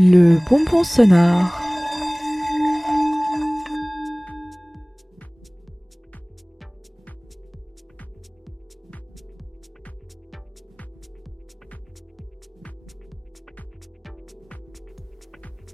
Le bonbon sonore.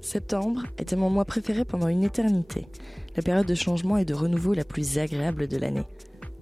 Septembre était mon mois préféré pendant une éternité, la période de changement et de renouveau la plus agréable de l'année.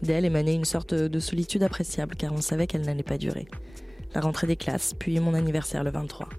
D'elle émanait une sorte de solitude appréciable car on savait qu'elle n'allait pas durer. La rentrée des classes, puis mon anniversaire le 23.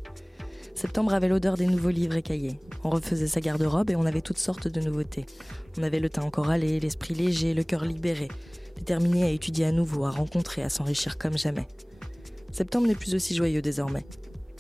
Septembre avait l'odeur des nouveaux livres et cahiers. On refaisait sa garde-robe et on avait toutes sortes de nouveautés. On avait le teint encore allé, l'esprit léger, le cœur libéré, déterminé à étudier à nouveau, à rencontrer, à s'enrichir comme jamais. Septembre n'est plus aussi joyeux désormais.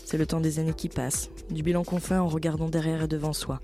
C'est le temps des années qui passent, du bilan qu'on fait en regardant derrière et devant soi,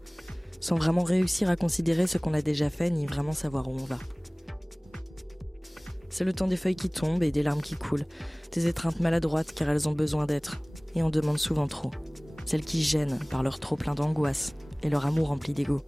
sans vraiment réussir à considérer ce qu'on a déjà fait ni vraiment savoir où on va. C'est le temps des feuilles qui tombent et des larmes qui coulent, des étreintes maladroites car elles ont besoin d'être, et on demande souvent trop. Celles qui gênent par leur trop plein d'angoisse et leur amour rempli d'ego.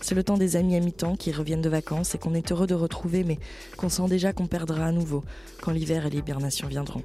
C'est le temps des amis à mi-temps qui reviennent de vacances et qu'on est heureux de retrouver, mais qu'on sent déjà qu'on perdra à nouveau quand l'hiver et l'hibernation viendront.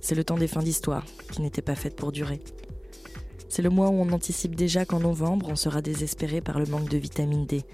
C'est le temps des fins d'histoire, qui n'étaient pas faites pour durer. C'est le mois où on anticipe déjà qu'en novembre, on sera désespéré par le manque de vitamine D,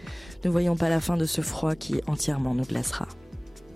ne voyant pas la fin de ce froid qui entièrement nous glacera.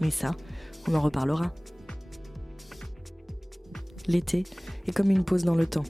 Mais ça, on en reparlera. L'été est comme une pause dans le temps,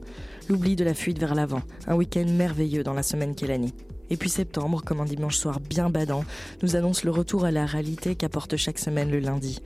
l'oubli de la fuite vers l'avant, un week-end merveilleux dans la semaine qu'est l'année. Et puis septembre, comme un dimanche soir bien badant, nous annonce le retour à la réalité qu'apporte chaque semaine le lundi.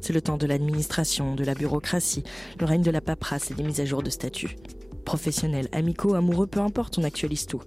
C'est le temps de l'administration, de la bureaucratie, le règne de la paperasse et des mises à jour de statut. Professionnels, amicaux, amoureux, peu importe, on actualise tout.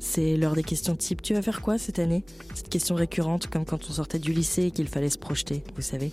C'est l'heure des questions type Tu vas faire quoi cette année? Cette question récurrente comme quand on sortait du lycée et qu'il fallait se projeter, vous savez.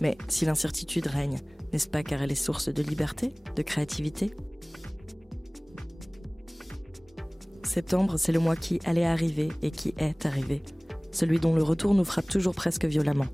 Mais si l'incertitude règne, n'est-ce pas car elle est source de liberté, de créativité? Septembre, c'est le mois qui allait arriver et qui est arrivé. Celui dont le retour nous frappe toujours presque violemment.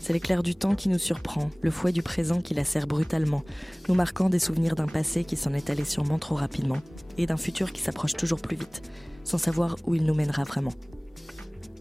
C'est l'éclair du temps qui nous surprend, le fouet du présent qui la serre brutalement, nous marquant des souvenirs d'un passé qui s'en est allé sûrement trop rapidement, et d'un futur qui s'approche toujours plus vite, sans savoir où il nous mènera vraiment.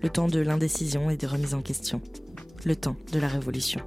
Le temps de l'indécision et des remises en question. Le temps de la révolution.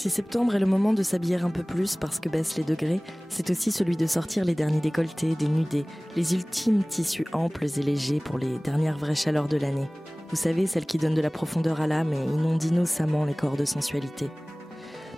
Si septembre est le moment de s'habiller un peu plus parce que baissent les degrés, c'est aussi celui de sortir les derniers décolletés, dénudés, les ultimes tissus amples et légers pour les dernières vraies chaleurs de l'année. Vous savez, celles qui donnent de la profondeur à l'âme et inondent innocemment les corps de sensualité.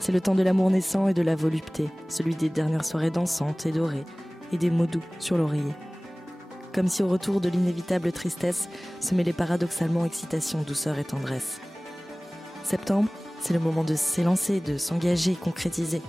C'est le temps de l'amour naissant et de la volupté, celui des dernières soirées dansantes et dorées, et des mots doux sur l'oreiller. Comme si au retour de l'inévitable tristesse se mêlait paradoxalement excitation, douceur et tendresse. Septembre, c'est le moment de s'élancer, de s'engager, concrétiser.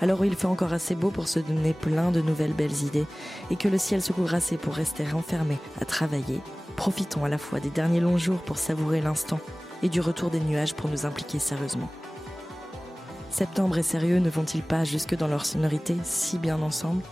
Alors où il fait encore assez beau pour se donner plein de nouvelles belles idées et que le ciel se couvre assez pour rester enfermé à travailler, profitons à la fois des derniers longs jours pour savourer l'instant et du retour des nuages pour nous impliquer sérieusement. Septembre et sérieux ne vont-ils pas jusque dans leur sonorité si bien ensemble?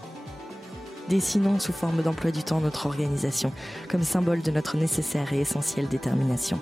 Dessinons sous forme d'emploi du temps notre organisation, comme symbole de notre nécessaire et essentielle détermination.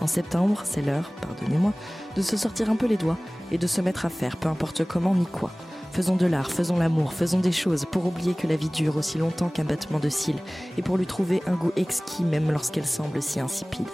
En septembre, c'est l'heure, pardonnez-moi, de se sortir un peu les doigts et de se mettre à faire, peu importe comment ni quoi. Faisons de l'art, faisons l'amour, faisons des choses pour oublier que la vie dure aussi longtemps qu'un battement de cils et pour lui trouver un goût exquis même lorsqu'elle semble si insipide.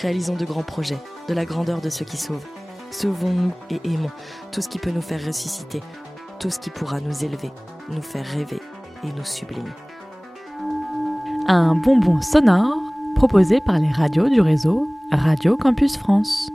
Réalisons de grands projets, de la grandeur de ceux qui sauvent. Sauvons-nous et aimons tout ce qui peut nous faire ressusciter, tout ce qui pourra nous élever, nous faire rêver et nous sublimer. Un bonbon sonore proposé par les radios du réseau Radio Campus France.